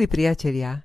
Milí priatelia,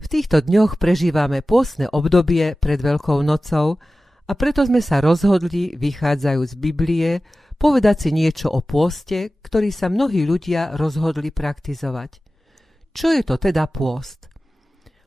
v týchto dňoch prežívame pôsne obdobie pred Veľkou nocou a preto sme sa rozhodli, vychádzajúc z Biblie, povedať si niečo o pôste, ktorý sa mnohí ľudia rozhodli praktizovať. Čo je to teda pôst?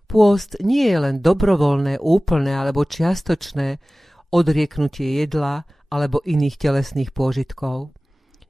Pôst nie je len dobrovoľné, úplné alebo čiastočné odrieknutie jedla alebo iných telesných pôžitkov.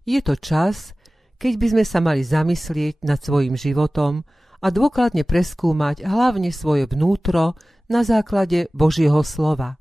Je to čas, keď by sme sa mali zamyslieť nad svojim životom a dôkladne preskúmať hlavne svoje vnútro na základe Božieho slova.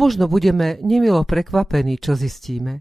Možno budeme nemilo prekvapení, čo zistíme.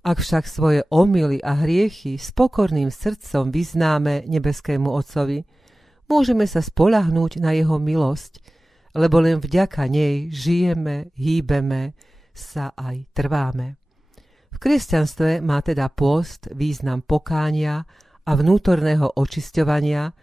Ak však svoje omily a hriechy s pokorným srdcom vyznáme nebeskému Otcovi, môžeme sa spolahnúť na Jeho milosť, lebo len vďaka nej žijeme, hýbeme, sa aj trváme. V kresťanstve má teda pôst význam pokánia a vnútorného očisťovania,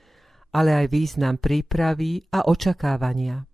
ale aj význam prípravy a očakávania.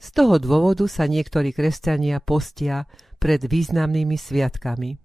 Z toho dôvodu sa niektorí kresťania postia pred významnými sviatkami.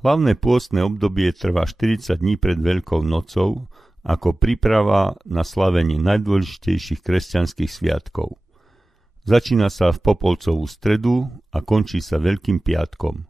Hlavné pôstne obdobie trvá 40 dní pred Veľkou nocou ako príprava na slavenie najdôležitejších kresťanských sviatkov. Začína sa v Popolcovú stredu a končí sa Veľkým piatkom.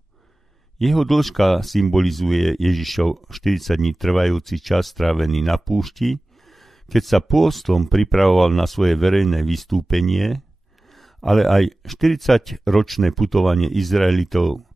Jeho dĺžka symbolizuje Ježišov 40 dní trvajúci čas strávený na púšti, keď sa pôstom pripravoval na svoje verejné vystúpenie, ale aj 40-ročné putovanie Izraelitov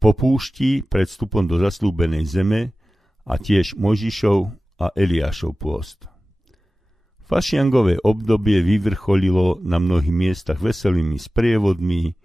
po púšti pred vstupom do zaslúbenej zeme a tiež Možišov a Eliášov pôst. Fašiangové obdobie vyvrcholilo na mnohých miestach veselými sprievodmi,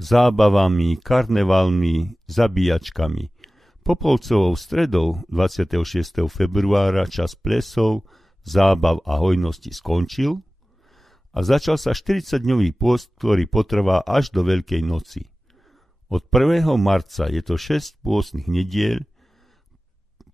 zábavami, karnevalmi, zabíjačkami. Popolcovou stredou 26. februára čas plesov, zábav a hojnosti skončil a začal sa 40-dňový pôst, ktorý potrvá až do Veľkej noci. Od 1. marca je to 6 pôstnych nediel,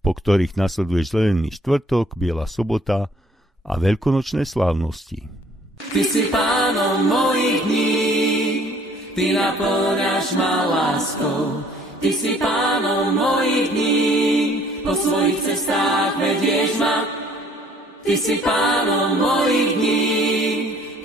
po ktorých nasleduje Želený štvrtok, Biela sobota a veľkonočné slávnosti. Ty si pánom mojich dní, Ty naplňaš ma láskou, Ty si pánom mojich dní, po svojich cestách vedieš ma. Ty si pánom mojich dní,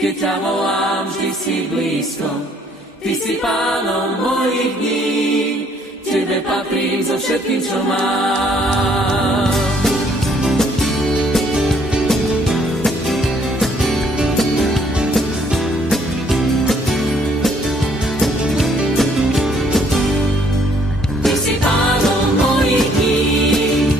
keď ťa volám, vždy si blízko. Ty si pánom mojich dní, Tebe patrím so všetkým, čo mám.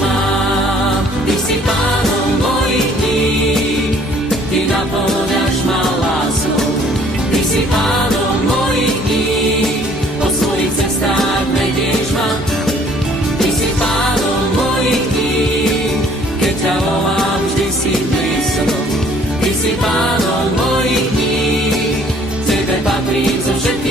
Mama.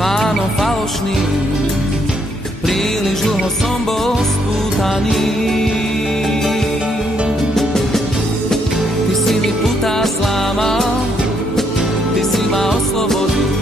Pánom falošným. Príliš dlho som bol spútaný. Ty si mi putá slámal, ty si ma oslobodil.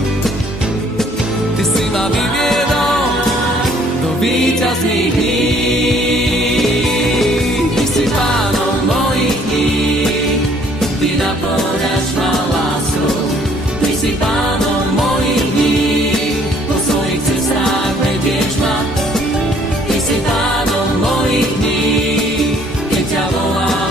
Ty si ma vyviedol do víťazných dní.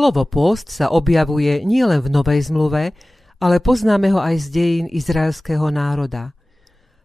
Slovo pôst sa objavuje nielen v Novej zmluve, ale poznáme ho aj z dejín izraelského národa.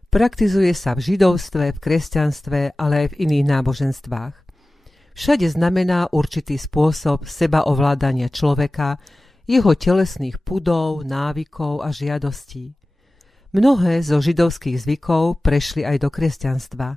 Praktizuje sa v židovstve, v kresťanstve, ale aj v iných náboženstvách. Všade znamená určitý spôsob sebaovládania človeka, jeho telesných pudov, návykov a žiadostí. Mnohé zo židovských zvykov prešli aj do kresťanstva.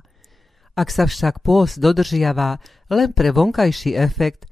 Ak sa však pôst dodržiava len pre vonkajší efekt,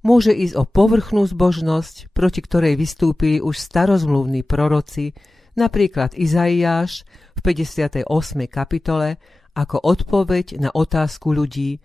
môže ísť o povrchnú zbožnosť, proti ktorej vystúpili už starozmluvní proroci, napríklad Izaiáš v 58. kapitole, ako odpoveď na otázku ľudí,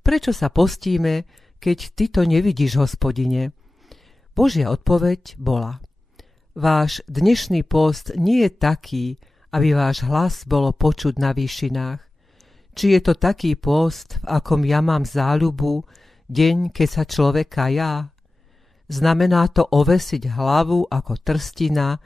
prečo sa postíme, keď ty to nevidíš, hospodine? Božia odpoveď bola, váš dnešný post nie je taký, aby váš hlas bolo počuť na výšinách. Či je to taký post, v akom ja mám záľubu, deň, keď sa človek kajá? Znamená to ovesiť hlavu ako trstina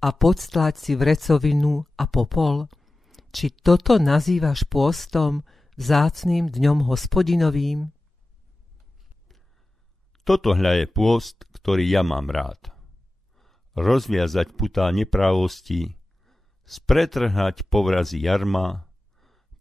a podstlať si vrecovinu a popol? Či toto nazývaš pôstom, vzácným dňom hospodinovým? Toto hľa je pôst, ktorý ja mám rád. Rozviazať putá neprávosti, spretrhať povrazy jarma,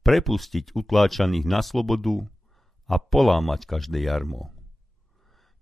prepustiť utláčaných na slobodu, a polámať každé jarmo.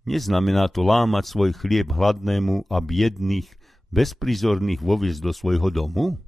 Neznamená to lámať svoj chlieb hladnému a biedných, bezprizorných voviesť do svojho domu?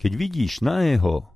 Keď vidíš na jeho,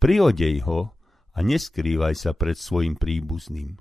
priodej ho a neskrývaj sa pred svojim príbuzným.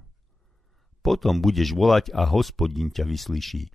Potom budeš volať a hospodin ťa vyslyší.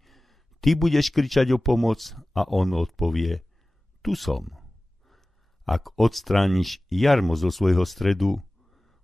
Ty budeš kričať o pomoc a on odpovie, tu som. Ak odstrániš jarmo zo svojho stredu,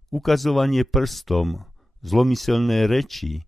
ukazovanie prstom, zlomyselné reči,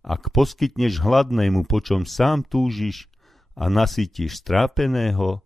ak poskytneš hladnému, po čom sám túžiš a nasytíš strápeného,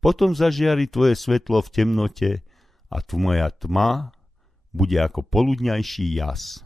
potom zažiari tvoje svetlo v temnote a tvoja tma bude ako poludňajší jas.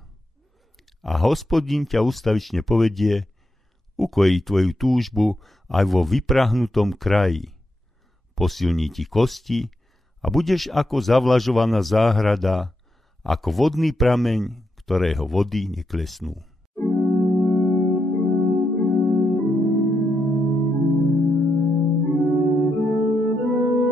A hospodin ťa ustavične povedie, ukojí tvoju túžbu aj vo vyprahnutom kraji. Posilní ti kosti a budeš ako zavlažovaná záhrada, ako vodný prameň, ktorého vody neklesnú.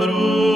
Amru.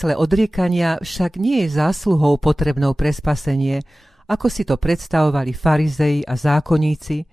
Zmysle odriekania však nie je zásluhou potrebnou pre spasenie, ako si to predstavovali farizei a zákonníci,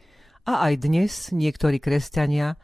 a aj dnes niektorí kresťania,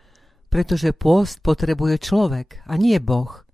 pretože pôst potrebuje človek a nie Boh.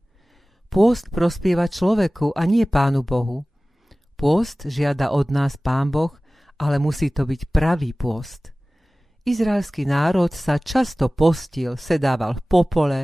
Pôst prospieva človeku a nie Pánu Bohu. Pôst žiada od nás Pán Boh, ale musí to byť pravý pôst. Izraelský národ sa často postil, sedával v popole,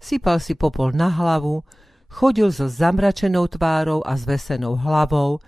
sypal si popol na hlavu, Chodil so zamračenou tvárou a zvesenou hlavou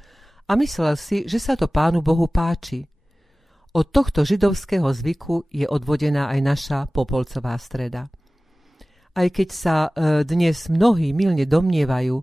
a myslel si, že sa to pánu Bohu páči. Od tohto židovského zvyku je odvodená aj naša popolcová streda. Aj keď sa e, dnes mnohí milne domnievajú,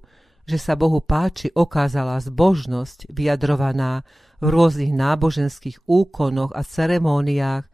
že sa Bohu páči okázala zbožnosť vyjadrovaná v rôznych náboženských úkonoch a ceremóniách,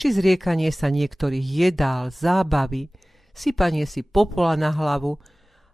či zriekanie sa niektorých jedál, zábavy, sypanie si popola na hlavu,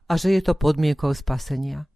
a že je to podmienkou spasenia.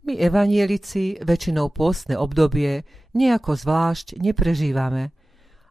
My evanielici väčšinou pôstne obdobie nejako zvlášť neprežívame,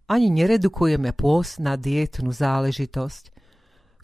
ani neredukujeme pôst na dietnú záležitosť.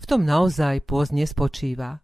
V tom naozaj pôst nespočíva.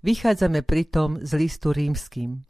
Vychádzame pritom z listu rímským.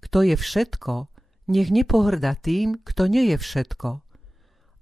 Kto je všetko, nech nepohrda tým, kto nie je všetko.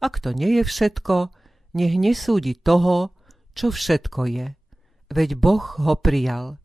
A kto nie je všetko, nech nesúdi toho, čo všetko je. Veď Boh ho prijal.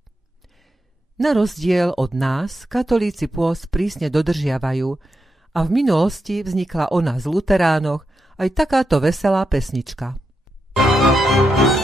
Na rozdiel od nás, katolíci pôst prísne dodržiavajú a v minulosti vznikla o nás luteránoch aj takáto veselá pesnička.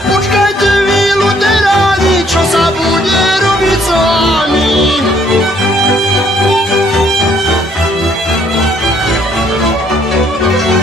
Počkajte vy, luteráni, čo sa bude robiť s vami?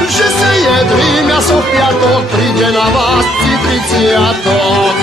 Že se jedli meso v piatok, príde na vás citriciatok.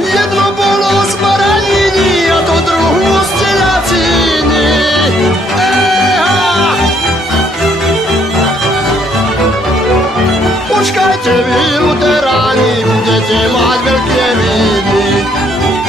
Jedno bolo z a to druhú z telaciny. Počkajte vy, luteráni, budete mať veľké viny.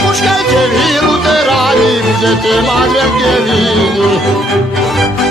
Počkajte vy, luteráni, budete mať veľké viny.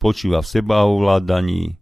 Spočíva v sebaovládaní,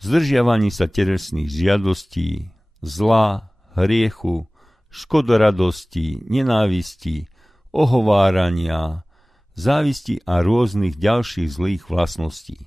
zdržiavaní sa telesných žiadostí, zla, hriechu, škodoradosti, nenávisti, ohovárania, závisti a rôznych ďalších zlých vlastností.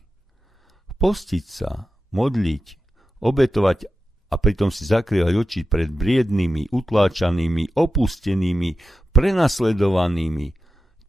Postiť sa, modliť, obetovať a pritom si zakrývať oči pred briednými, utláčanými, opustenými, prenasledovanými,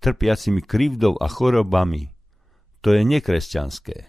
trpiacimi krivdou a chorobami – to je nekresťanské.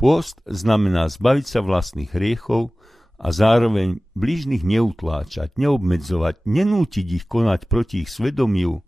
Pôst znamená zbaviť sa vlastných hriechov a zároveň blížnych neutláčať, neobmedzovať, nenútiť ich konať proti ich svedomiu,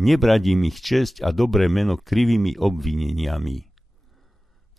nebrať im ich česť a dobré meno krivými obvineniami.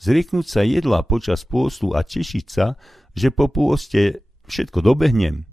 Zrieknúť sa jedla počas pôstu a tešiť sa, že po pôste všetko dobehnem,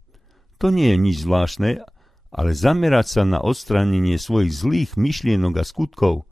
to nie je nič zvláštne, ale zamerať sa na odstránenie svojich zlých myšlienok a skutkov –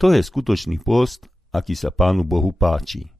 to je skutočný post, aký sa Pánu Bohu páči.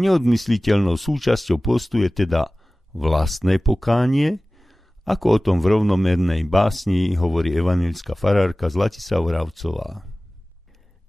Neodmysliteľnou súčasťou postu je teda vlastné pokánie, ako o tom v rovnomernej básni hovorí evangelická farárka Zlatica Oravcová.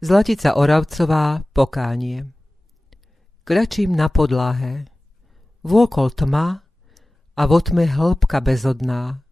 Zlatica Oravcová Pokánie Kračím na podlahe, vôkol tma a vo tme hĺbka bezodná.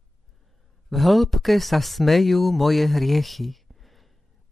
V hĺbke sa smejú moje hriechy.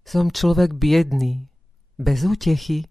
Som človek biedný, bez útechy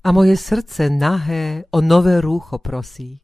a moje srdce nahé o nové rúcho prosí.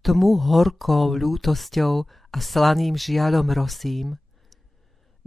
Tmu horkou ľútosťou a slaným žialom rosím.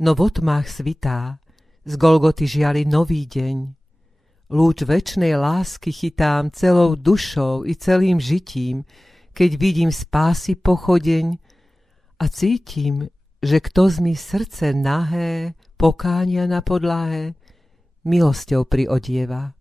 No v otmách svitá, z Golgoty žiali nový deň. Lúč väčšnej lásky chytám celou dušou i celým žitím, keď vidím spásy pochodeň a cítim, že kto z srdce nahé, pokánia na podlahe, milosťou priodieva.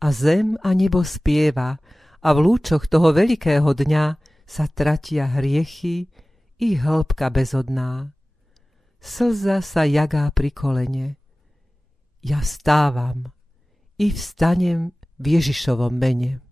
A zem a nebo spieva a v lúčoch toho veľkého dňa sa tratia hriechy i hĺbka bezodná. Slza sa jagá pri kolene. Ja stávam i vstanem v Ježišovom mene.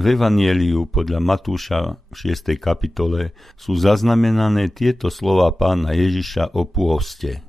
V Evanieliu podľa Matúša v 6. kapitole sú zaznamenané tieto slova pána Ježiša o pôste.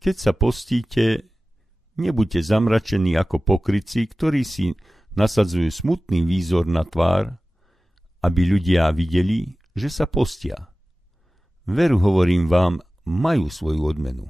Keď sa postíte, nebuďte zamračení ako pokryci, ktorí si nasadzujú smutný výzor na tvár, aby ľudia videli, že sa postia. Veru hovorím vám, majú svoju odmenu.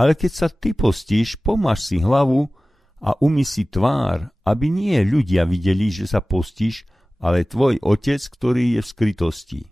Ale keď sa ty postíš, pomáš si hlavu a umy si tvár, aby nie ľudia videli, že sa postíš, ale tvoj otec, ktorý je v skrytosti.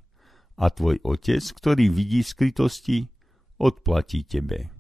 A tvoj otec, ktorý vidí v skrytosti, odplatí tebe.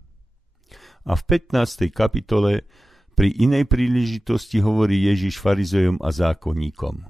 A v 15. kapitole pri inej príležitosti hovorí Ježiš farizejom a zákonníkom.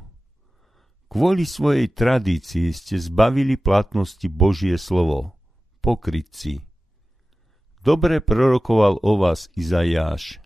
Kvôli svojej tradícii ste zbavili platnosti Božie slovo, pokrytci. Dobre prorokoval o vás Izajáš.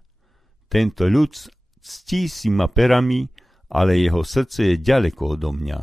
Tento ľud ctí si ma perami, ale jeho srdce je ďaleko odo mňa.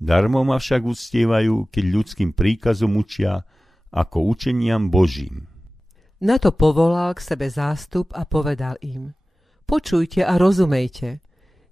Darmo ma však uctievajú, keď ľudským príkazom učia, ako učeniam Božím. Na to povolal k sebe zástup a povedal im, počujte a rozumejte,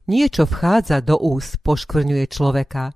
niečo vchádza do úst, poškvrňuje človeka,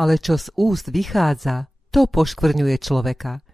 ale čo z úst vychádza, to poškvrňuje človeka.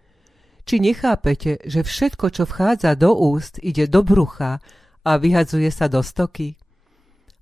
Či nechápete, že všetko, čo vchádza do úst, ide do brucha a vyhadzuje sa do stoky.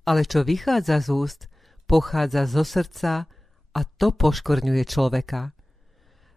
Ale čo vychádza z úst, pochádza zo srdca a to poškorňuje človeka.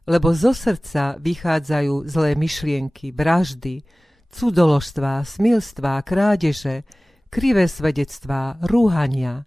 lebo zo srdca vychádzajú zlé myšlienky, vraždy, cudoložstvá, smilstvá, krádeže, krivé svedectvá, rúhania.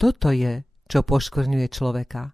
Toto je, čo poškvrňuje človeka.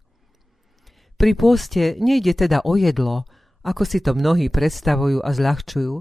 Pri pôste nejde teda o jedlo, ako si to mnohí predstavujú a zľahčujú.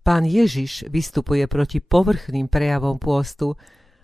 Pán Ježiš vystupuje proti povrchným prejavom pôstu,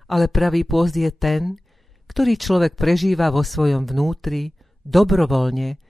ale pravý pôst je ten, ktorý človek prežíva vo svojom vnútri dobrovoľne,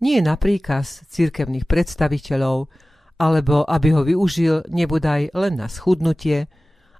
nie na príkaz cirkevných predstaviteľov, alebo aby ho využil nebudaj len na schudnutie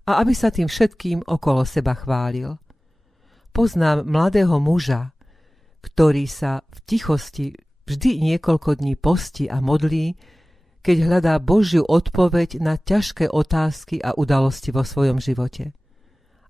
a aby sa tým všetkým okolo seba chválil. Poznám mladého muža, ktorý sa v tichosti vždy niekoľko dní postí a modlí, keď hľadá Božiu odpoveď na ťažké otázky a udalosti vo svojom živote.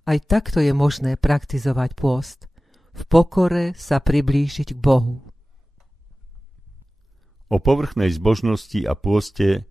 Aj takto je možné praktizovať pôst. V pokore sa priblížiť k Bohu. O povrchnej zbožnosti a pôste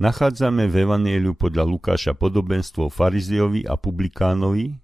nachádzame v Evanieliu podľa Lukáša podobenstvo fariziovi a publikánovi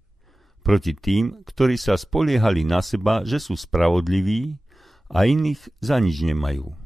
proti tým, ktorí sa spoliehali na seba, že sú spravodliví a iných za nič nemajú.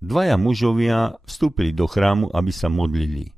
Dvaja mužovia vstúpili do chrámu, aby sa modlili.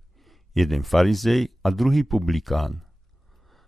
Jeden farizej a druhý publikán.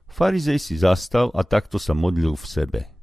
Farizej si zastal a takto sa modlil v sebe –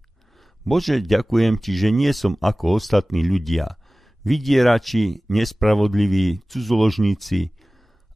Bože, ďakujem ti, že nie som ako ostatní ľudia, vydierači, nespravodliví, cudzoložníci,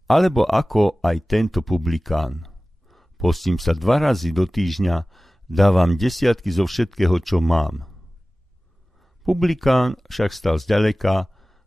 alebo ako aj tento publikán. Postím sa dva razy do týždňa, dávam desiatky zo všetkého, čo mám. Publikán však stal zďaleka,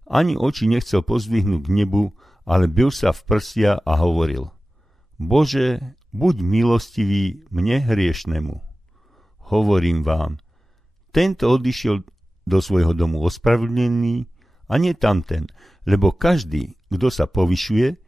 ani oči nechcel pozvihnúť k nebu, ale bil sa v prsia a hovoril Bože, buď milostivý mne hriešnemu. Hovorím vám, tento odišiel do svojho domu ospravedlnený a nie tamten, lebo každý, kto sa povyšuje,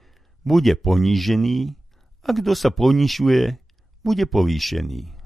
bude ponížený a kto sa ponišuje, bude povýšený.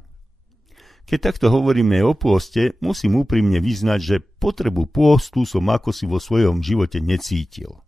Keď takto hovoríme o pôste, musím úprimne vyznať, že potrebu pôstu som ako si vo svojom živote necítil.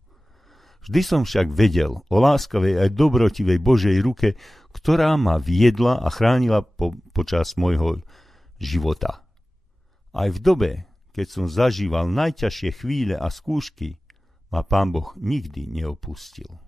Vždy som však vedel o láskavej aj dobrotivej Božej ruke, ktorá ma viedla a chránila po, počas môjho života. Aj v dobe, keď som zažíval najťažšie chvíle a skúšky, ma Pán Boh nikdy neopustil.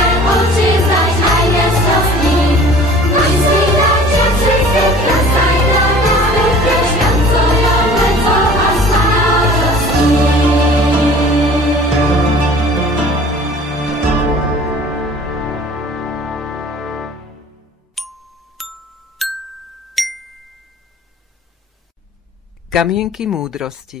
Kamienky múdrosti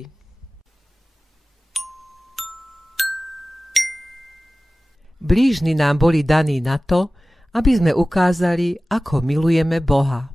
Blížni nám boli daní na to, aby sme ukázali, ako milujeme Boha.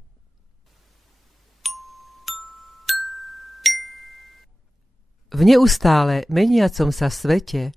V neustále meniacom sa svete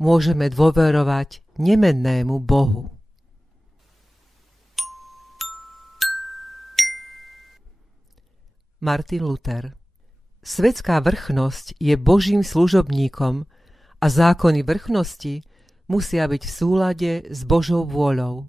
môžeme dôverovať nemennému Bohu. Martin Luther Svetská vrchnosť je Božím služobníkom a zákony vrchnosti musia byť v súlade s Božou vôľou.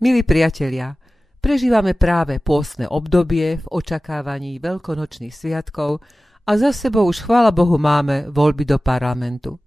Milí priatelia, prežívame práve pôstne obdobie v očakávaní veľkonočných sviatkov a za sebou už chvála Bohu máme voľby do parlamentu.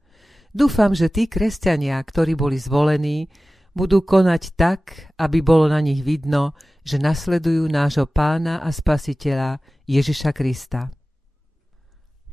Dúfam, že tí kresťania, ktorí boli zvolení, budú konať tak, aby bolo na nich vidno, že nasledujú nášho pána a spasiteľa Ježiša Krista.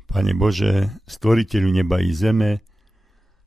Pane Bože, stvoriteľu neba i zeme,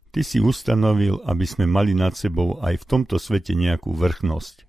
Ty si ustanovil, aby sme mali nad sebou aj v tomto svete nejakú vrchnosť.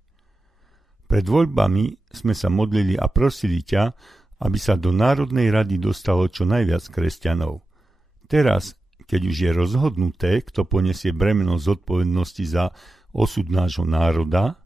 Pred voľbami sme sa modlili a prosili ťa, aby sa do Národnej rady dostalo čo najviac kresťanov. Teraz, keď už je rozhodnuté, kto poniesie bremeno zodpovednosti za osud nášho národa,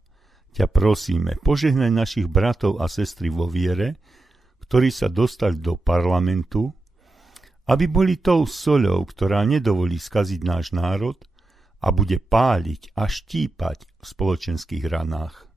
ťa prosíme, požehnaj našich bratov a sestry vo viere, ktorí sa dostali do parlamentu, aby boli tou soľou, ktorá nedovolí skaziť náš národ a bude páliť a štípať v spoločenských ranách.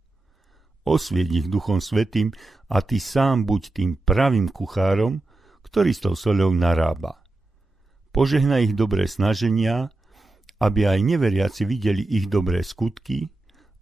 Osvieť ich Duchom Svetým a ty sám buď tým pravým kuchárom, ktorý s tou soľou narába. Požehnaj ich dobré snaženia aby aj neveriaci videli ich dobré skutky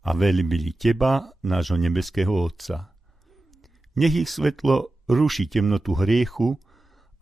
a veľbili teba, nášho nebeského Otca. Nech ich svetlo ruší temnotu hriechu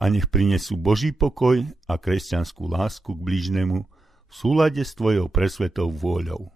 a nech prinesú Boží pokoj a kresťanskú lásku k blížnemu v súlade s Tvojou presvetou vôľou.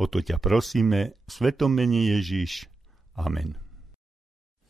O to ťa prosíme, svetom mene Ježiš. Amen.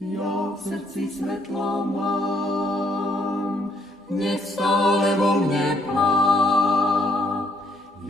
Ja v srdci svetlo mám, nech stále vo mne plán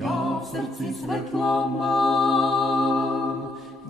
ja v srdci svetlo mám,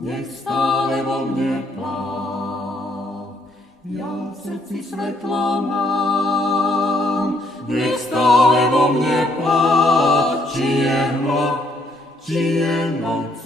nech stále vo mne plá. Ja v srdci svetlo mám, nech stále vo mne plá. Či je hma, či je noc,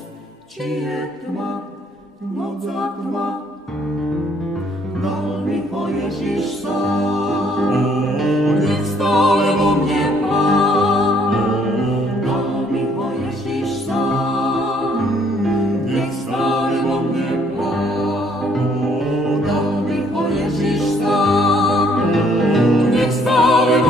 či je tma, noc a tma. Dal mi ho Ježiš sám,